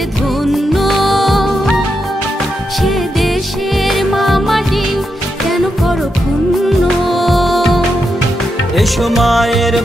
মায়ের বসন সে দেশের মামাটি কেন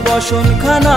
বসনখানা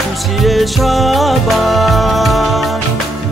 খুশিয়ে সবার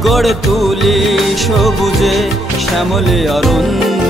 গড়ে তুলি সবুজে শ্যামলে অরণ্য।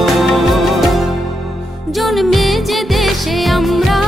জন্মে যে দেশে আমরা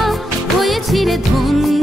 হয়েছি রে ধন্য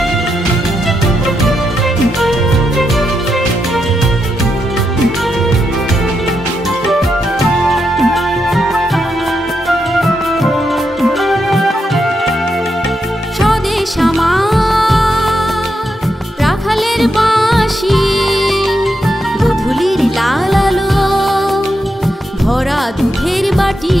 ভরা দুধের বাটি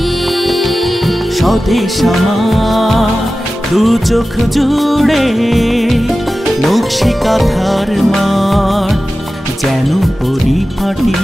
দু চোখ জুড়ে নকশি কাঁথার মাঠ যেন পরিপাটি।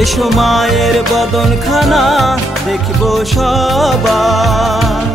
এসো মায়ের বদনখানা, দেখব সবার।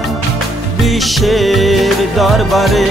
বিশ্বের দরবারে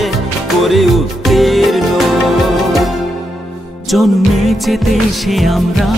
করে উত্তীর্ণ। জন্মে যে দেশে আমরা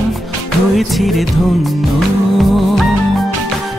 হয়েছি রে ধন্য।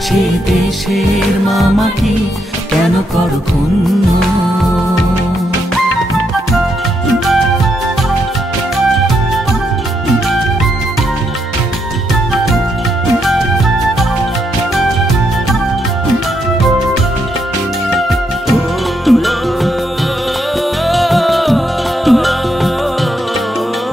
সে দেশের মামাকে কেন কর ক্ষুণ্ণ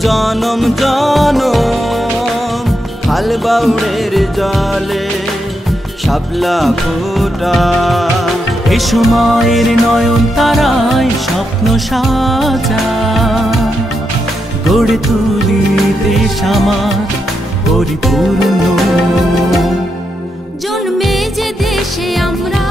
জনম জনম, হাল বাউড়ের জলে শাপলা ফোটা। এ সময়ের নয়ন তারায় স্বপ্ন সাজা। গড়ে তুলি দেশ আমার পরিপূর্ণ। জন্মে যে দেশে আমরা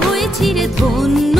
হয়েছি রে ধন্য।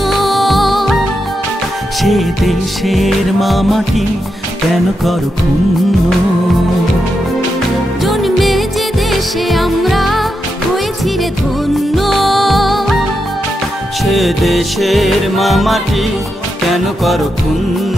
সে দেশের মামাটি কেন কর ক্ষুণ্ণ? জন্মে যে দেশে আমরা হয়েছি রে ধন্য। সে দেশের মামাটি কেন কর ক্ষুণ্ণ?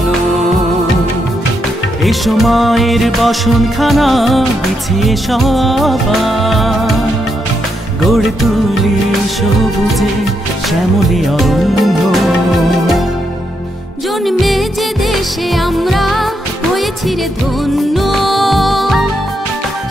এ সময়ের বসনখানা বিছিয়ে সবার গড়ে তুলি সবুজে শ্যামলি অরণ্য। জন্মে যে দেশে আমরা হয়েছি রে ধন্য।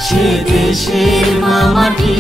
সে দেশের মামাটি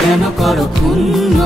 কেন করো ক্ষুণ্ণ?